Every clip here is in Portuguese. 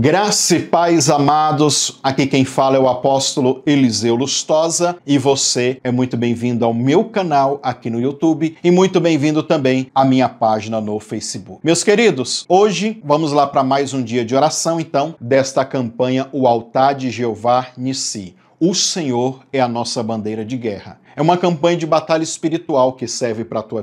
Graça e paz amados, aqui quem fala é o apóstolo Eliseu Lustosa e você é muito bem-vindo ao meu canal aqui no YouTube e muito bem-vindo também à minha página no Facebook. Meus queridos, hoje vamos lá para mais um dia de oração então desta campanha O Altar de Jeová Nissi. O Senhor é a nossa bandeira de guerra. É uma campanha de batalha espiritual que serve para a tua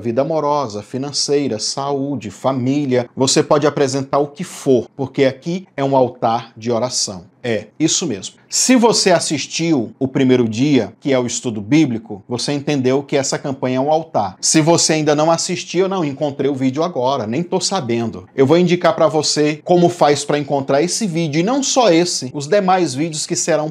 vida amorosa, financeira, saúde, família. Você pode apresentar o que for, porque aqui é um altar de oração. É, isso mesmo. Se você assistiu o primeiro dia, que é o estudo bíblico, você entendeu que essa campanha é um altar. Se você ainda não assistiu, não encontrei o vídeo agora, nem tô sabendo. Eu vou indicar para você como faz para encontrar esse vídeo e não só esse, os demais vídeos que serão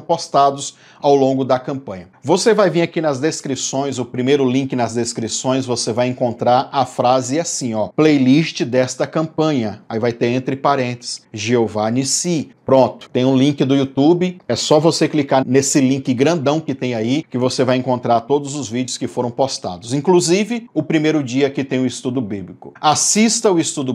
postados ao longo da campanha. Você vai vir aqui nas descrições, o primeiro link nas descrições, você vai encontrar a frase assim, ó, playlist desta campanha. Aí vai ter entre parênteses, Jeová Nissi. Pronto, tem um link do YouTube, é só você clicar nesse link grandão que tem aí, que você vai encontrar todos os vídeos que foram postados, inclusive o primeiro dia que tem o estudo bíblico. Assista o estudo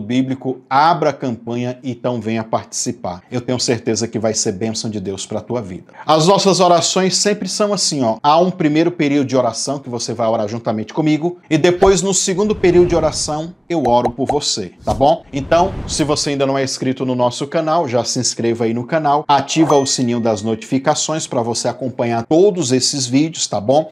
bíblico, abra a campanha e então venha participar. Eu tenho certeza que vai ser bênção de Deus para a tua vida. As nossas orações sempre são assim, ó. Há um primeiro período de oração que você vai orar juntamente comigo e depois no segundo período de oração eu oro por você, tá bom? Então, se você ainda não é inscrito no nosso canal, já se inscreva aí no canal, ativa o sininho das notificações para você acompanhar todos esses vídeos, tá bom?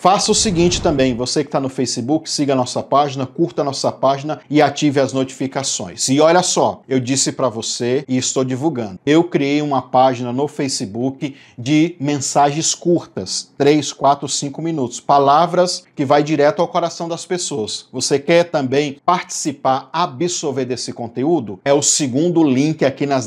Faça o seguinte também, você que está no Facebook, siga nossa página, curta nossa página e ative as notificações. E olha só, eu disse para você e estou divulgando. Eu criei uma página no Facebook de mensagens curtas, 3, 4, 5 minutos, palavras que vai direto ao coração das pessoas. Você quer também participar, absorver desse conteúdo? É o segundo link aqui nas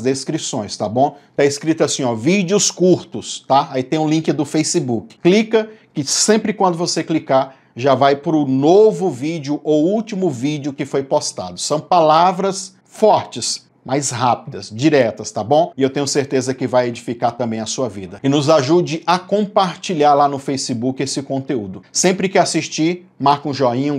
descrições, tá bom? Tá escrito assim, ó, vídeos curtos, tá? Aí tem um link do Facebook. Clica que sempre quando você clicar já vai para o novo vídeo ou último vídeo que foi postado. São palavras fortes, mais rápidas, diretas, tá bom? E eu tenho certeza que vai edificar também a sua vida. E nos ajude a compartilhar lá no Facebook esse conteúdo. Sempre que assistir, marca um joinha, um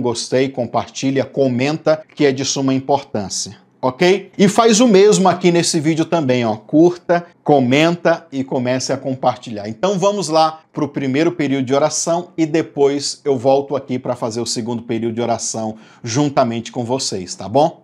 gostei, compartilha, comenta, que é de suma importância ok? E faz o mesmo aqui nesse vídeo também, ó. Curta, comenta e comece a compartilhar. Então vamos lá para o primeiro período de oração e depois eu volto aqui para fazer o segundo período de oração juntamente com vocês, tá bom?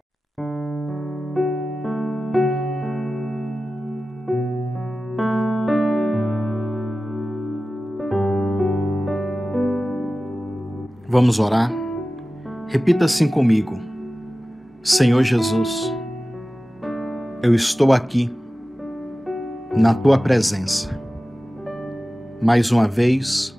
Vamos orar? Repita assim comigo. Senhor Jesus, eu estou aqui na tua presença, mais uma vez,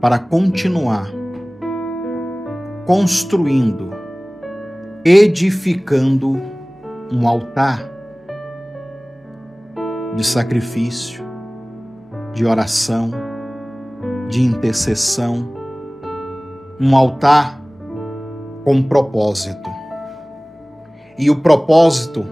para continuar construindo, edificando um altar de sacrifício, de oração, de intercessão, um altar com propósito e o propósito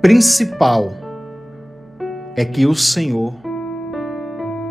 principal é que o Senhor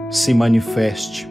se manifeste,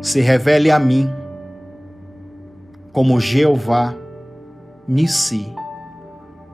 se revele a mim como Jeová Nissi.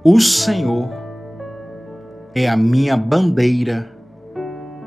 O Senhor é a minha bandeira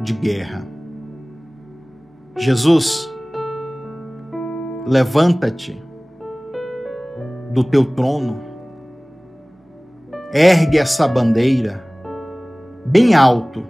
de guerra. Jesus, levanta-te do teu trono ergue essa bandeira bem alto,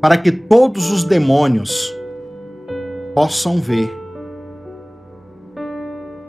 para que todos os demônios possam ver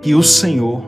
que o Senhor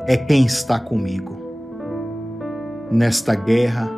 é quem está comigo nesta guerra,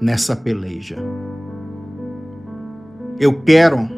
nessa peleja. Eu quero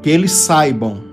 que eles saibam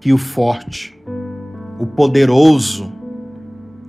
que o forte, o poderoso,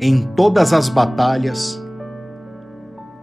em todas as batalhas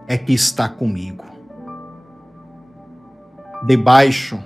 é que está comigo. Debaixo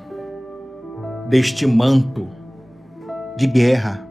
deste manto de guerra,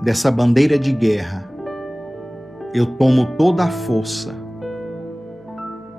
dessa bandeira de guerra, eu tomo toda a força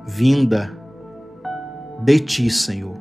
vinda de ti, Senhor,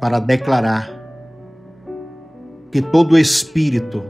para declarar que todo espírito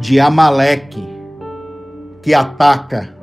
de Amaleque que ataca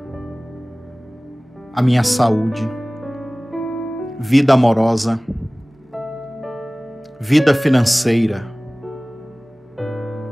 a minha saúde, vida amorosa, vida financeira,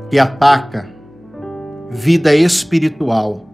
que ataca vida espiritual,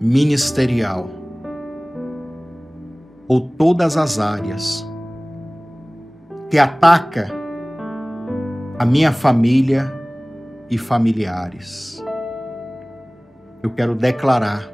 ministerial, ou todas as áreas, que ataca a minha família e familiares. Eu quero declarar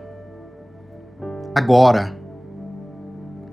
agora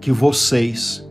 que vocês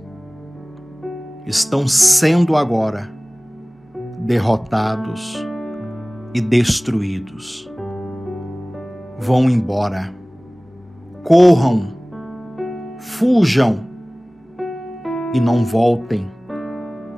estão sendo agora derrotados e destruídos. Vão embora. Corram, fujam e não voltem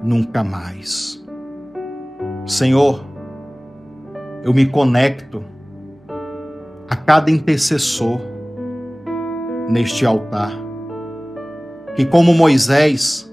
nunca mais. Senhor, eu me conecto a cada intercessor neste altar, que, como Moisés,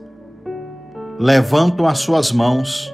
levantam as suas mãos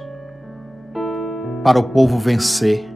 para o povo vencer.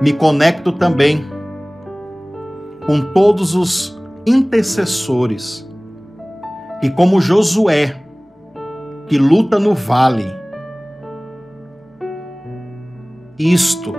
Me conecto também com todos os intercessores que, como Josué, que luta no vale, isto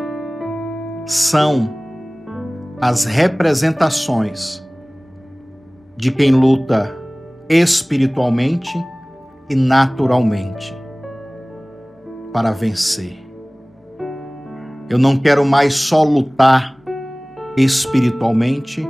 são as representações de quem luta espiritualmente e naturalmente para vencer. Eu não quero mais só lutar espiritualmente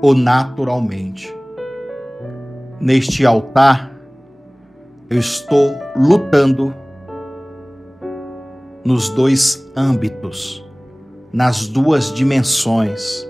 ou naturalmente. Neste altar, eu estou lutando nos dois âmbitos, nas duas dimensões,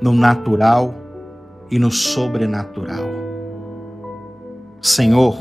no natural e no sobrenatural. Senhor,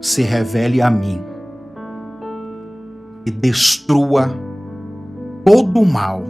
se revele a mim e destrua todo o mal,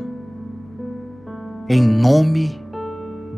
em nome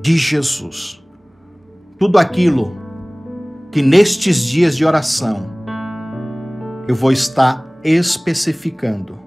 de Jesus. Tudo aquilo que nestes dias de oração eu vou estar especificando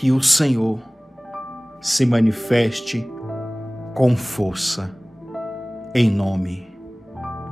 que o Senhor se manifeste com força, em nome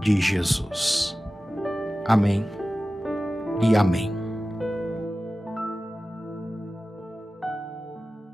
de Jesus. Amém e amém.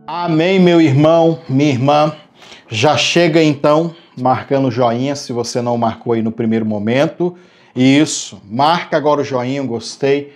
Amém, meu irmão, minha irmã. Já chega então marcando joinha se você não marcou aí no primeiro momento. Isso, marca agora o joinha, gostei.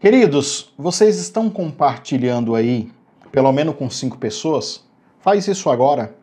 Queridos, vocês estão compartilhando aí, pelo menos com cinco pessoas? Faz isso agora.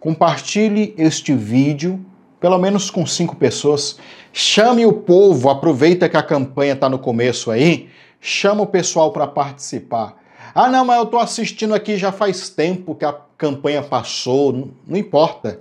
Compartilhe este vídeo, pelo menos com cinco pessoas. Chame o povo, aproveita que a campanha está no começo aí, chama o pessoal para participar. Ah, não, mas eu estou assistindo aqui já faz tempo que a campanha passou. Não, não importa.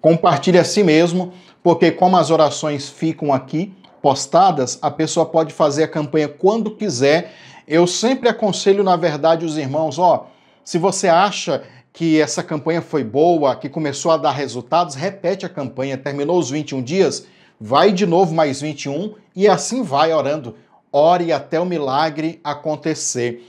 Compartilhe assim mesmo, porque como as orações ficam aqui postadas, a pessoa pode fazer a campanha quando quiser. Eu sempre aconselho, na verdade, os irmãos, ó, se você acha que essa campanha foi boa, que começou a dar resultados, repete a campanha, terminou os 21 dias, vai de novo mais 21 e assim vai orando. Ore até o milagre acontecer.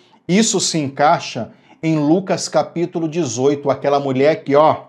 Isso se encaixa em Lucas capítulo 18, aquela mulher que, ó,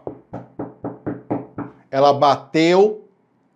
ela bateu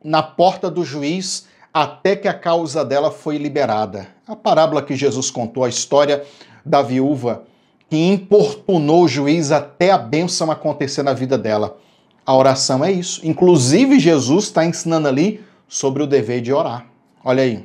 na porta do juiz até que a causa dela foi liberada. A parábola que Jesus contou, a história da viúva que importunou o juiz até a bênção acontecer na vida dela. A oração é isso. Inclusive, Jesus está ensinando ali sobre o dever de orar. Olha aí,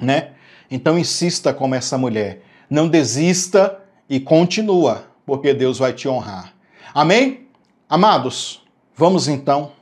né? Então insista como essa mulher. Não desista e continua, porque Deus vai te honrar. Amém? Amados, vamos então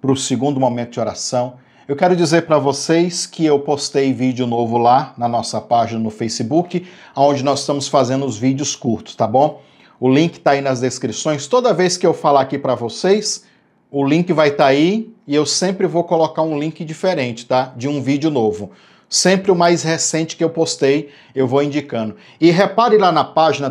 para o segundo momento de oração. Eu quero dizer para vocês que eu postei vídeo novo lá na nossa página no Facebook, onde nós estamos fazendo os vídeos curtos, tá bom? O link está aí nas descrições. Toda vez que eu falar aqui para vocês, o link vai estar tá aí e eu sempre vou colocar um link diferente, tá? De um vídeo novo. Sempre o mais recente que eu postei, eu vou indicando. E repare lá na página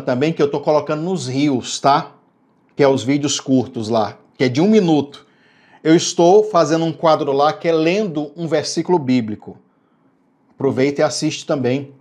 também que eu estou colocando nos rios, tá? Que é os vídeos curtos lá, que é de um minuto. Eu estou fazendo um quadro lá que é lendo um versículo bíblico. Aproveita e assiste também.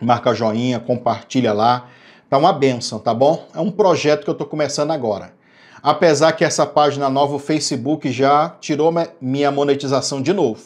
Marca joinha, compartilha lá, Tá uma benção, tá bom? É um projeto que eu estou começando agora. Apesar que essa página nova, o Facebook, já tirou minha monetização de novo.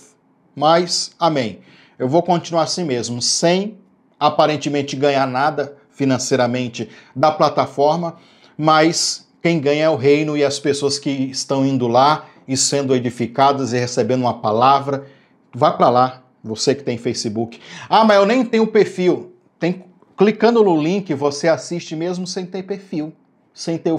Mas, amém. Eu vou continuar assim mesmo, sem aparentemente ganhar nada financeiramente da plataforma, mas quem ganha é o reino e as pessoas que estão indo lá e sendo edificadas e recebendo uma palavra. Vá para lá, você que tem Facebook. Ah, mas eu nem tenho perfil. Tem, clicando no link, você assiste mesmo sem ter perfil, sem ter o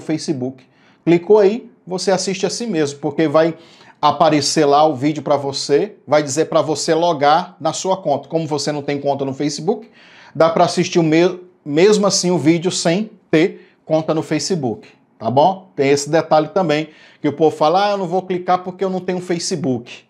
Facebook. Clicou aí, você assiste assim mesmo, porque vai aparecer lá o vídeo para você, vai dizer para você logar na sua conta. Como você não tem conta no Facebook, dá para assistir o me mesmo assim o vídeo sem ter conta no Facebook, tá bom? Tem esse detalhe também que o povo fala: "Ah, eu não vou clicar porque eu não tenho Facebook".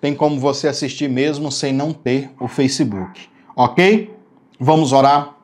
Tem como você assistir mesmo sem não ter o Facebook. OK? Vamos orar.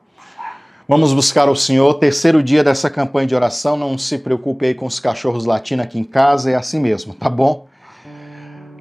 Vamos buscar o Senhor. Terceiro dia dessa campanha de oração. Não se preocupe aí com os cachorros latindo aqui em casa. É assim mesmo, tá bom?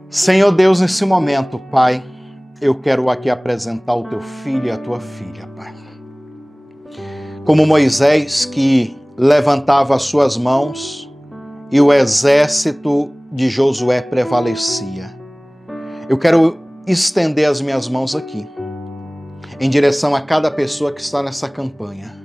Senhor Deus, nesse momento, Pai, eu quero aqui apresentar o teu filho e a tua filha, Pai. Como Moisés que levantava as suas mãos e o exército de Josué prevalecia. Eu quero estender as minhas mãos aqui em direção a cada pessoa que está nessa campanha.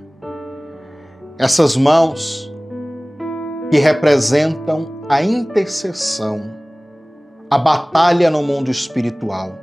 Essas mãos que representam a intercessão, a batalha no mundo espiritual.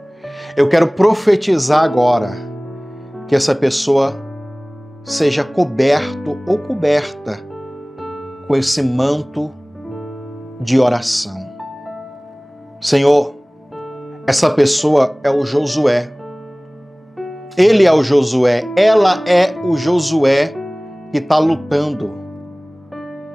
Eu quero profetizar agora que essa pessoa seja coberto ou coberta com esse manto de oração. Senhor, essa pessoa é o Josué. Ele é o Josué, ela é o Josué que está lutando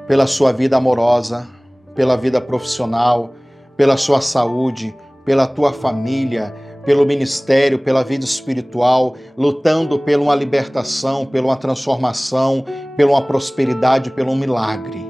pela sua vida amorosa, pela vida profissional, pela sua saúde, pela tua família, pelo ministério, pela vida espiritual, lutando por uma libertação, pela uma transformação, pela uma prosperidade, pelo um milagre.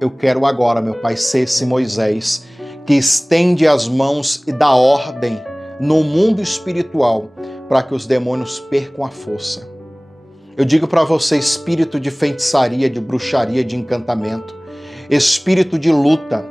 Eu quero agora, meu Pai, ser esse Moisés que estende as mãos e dá ordem no mundo espiritual para que os demônios percam a força. Eu digo para você, espírito de feitiçaria, de bruxaria, de encantamento, espírito de luta.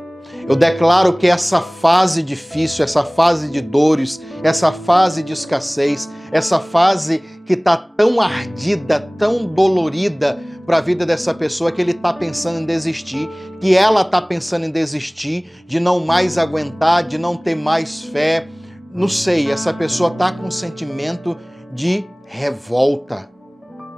Eu declaro que essa fase difícil, essa fase de dores, essa fase de escassez, essa fase que está tão ardida, tão dolorida para a vida dessa pessoa que ele está pensando em desistir, que ela está pensando em desistir, de não mais aguentar, de não ter mais fé, não sei, essa pessoa está com um sentimento de revolta.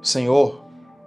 Senhor,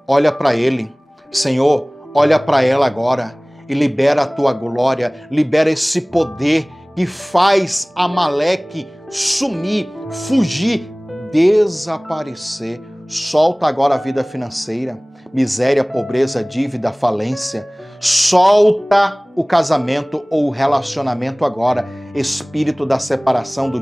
olha para ele. Senhor, olha para ela agora e libera a tua glória, libera esse poder que faz Amaleque sumir, fugir, desaparecer. Solta agora a vida financeira, miséria, pobreza, dívida, falência. Solta o casamento ou o relacionamento agora espírito da separação, do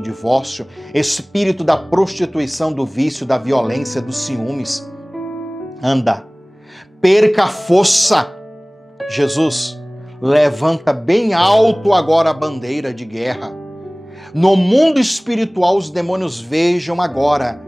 divórcio, espírito da prostituição, do vício, da violência, dos ciúmes. Anda, perca a força. Jesus, levanta bem alto agora a bandeira de guerra. No mundo espiritual, os demônios vejam agora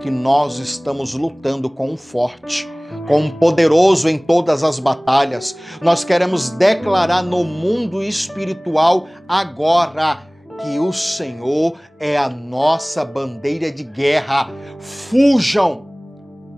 que nós estamos lutando com um forte com um poderoso em todas as batalhas. Nós queremos declarar no mundo espiritual agora que o Senhor é a nossa bandeira de guerra. Fujam,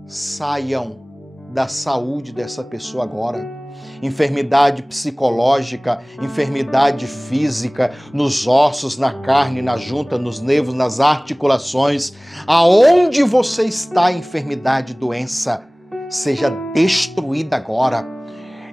saiam da saúde dessa pessoa agora. Enfermidade psicológica, enfermidade física, nos ossos, na carne, na junta, nos nervos, nas articulações. Aonde você está, enfermidade, doença? seja destruída agora.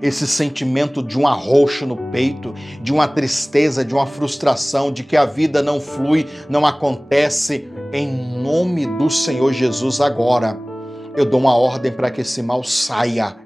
Esse sentimento de um arroxo no peito, de uma tristeza, de uma frustração, de que a vida não flui, não acontece, em nome do Senhor Jesus agora. Eu dou uma ordem para que esse mal saia.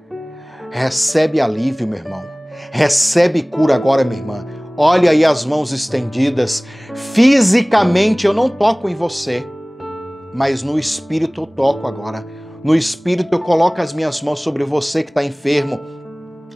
Recebe alívio, meu irmão. Recebe cura agora, minha irmã. Olha aí as mãos estendidas. Fisicamente eu não toco em você, mas no espírito eu toco agora no Espírito, eu coloco as minhas mãos sobre você que está enfermo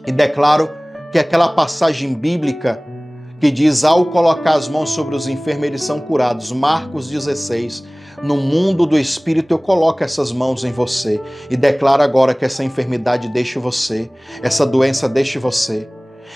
e declaro que aquela passagem bíblica que diz: ao colocar as mãos sobre os enfermos, eles são curados. Marcos 16. No mundo do espírito, eu coloco essas mãos em você e declaro agora que essa enfermidade deixe você, essa doença deixe você.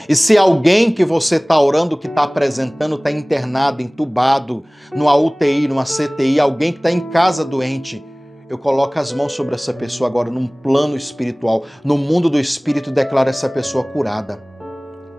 E se alguém que você está orando, que está apresentando, está internado, entubado, numa UTI, numa CTI, alguém que está em casa doente, eu coloco as mãos sobre essa pessoa agora num plano espiritual, no mundo do espírito, e declaro essa pessoa curada.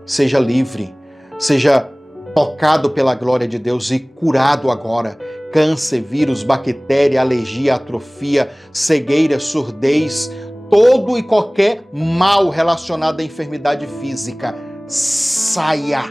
Seja livre, seja tocado pela glória de Deus e curado agora. Câncer, vírus, bactéria, alergia, atrofia, cegueira, surdez, todo e qualquer mal relacionado à enfermidade física, saia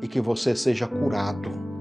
e que você seja curado.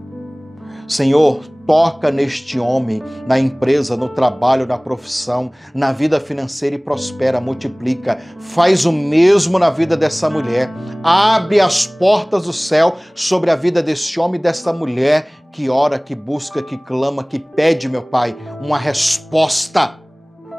Senhor, toca neste homem, na empresa, no trabalho, na profissão, na vida financeira e prospera, multiplica. Faz o mesmo na vida dessa mulher. Abre as portas do céu sobre a vida desse homem e dessa mulher que ora, que busca, que clama, que pede, meu Pai, uma resposta.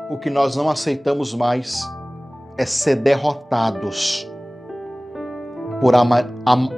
O que nós não aceitamos mais é ser derrotados por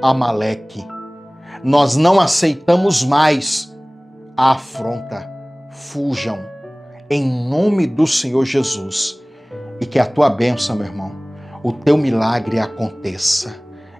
Amaleque nós não aceitamos mais a afronta. Fujam em nome do Senhor Jesus e que a tua bênção, meu irmão, o teu milagre aconteça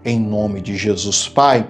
em nome de Jesus. Pai,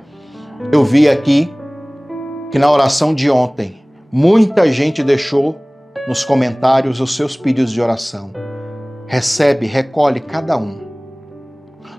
eu vi aqui que na oração de ontem, muita gente deixou nos comentários os seus pedidos de oração. Recebe, recolhe cada um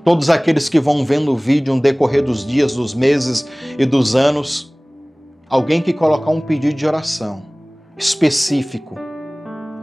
todos aqueles que vão vendo o vídeo no decorrer dos dias, dos meses e dos anos, alguém que colocar um pedido de oração específico,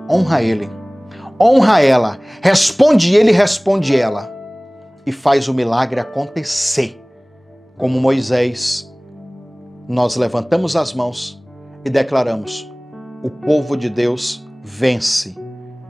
honra ele, honra ela, responde ele, responde ela e faz o milagre acontecer. Como Moisés, nós levantamos as mãos e declaramos: o povo de Deus vence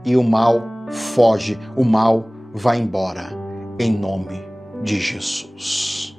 e o mal foge, o mal vai embora em nome de Jesus.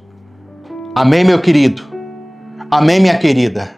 Amém, meu querido? Amém, minha querida?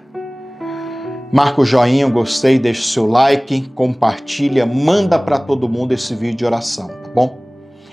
Marca o joinha, gostei, deixa o seu like, compartilha, manda para todo mundo esse vídeo de oração, tá bom?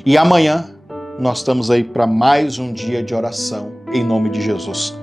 E amanhã nós estamos aí para mais um dia de oração em nome de Jesus.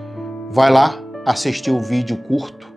Vai lá assistir o vídeo curto.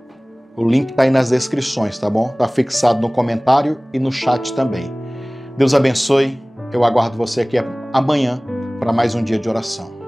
O link está aí nas descrições, tá bom? Tá fixado no comentário e no chat também. Deus abençoe. Eu aguardo você aqui amanhã para mais um dia de oração.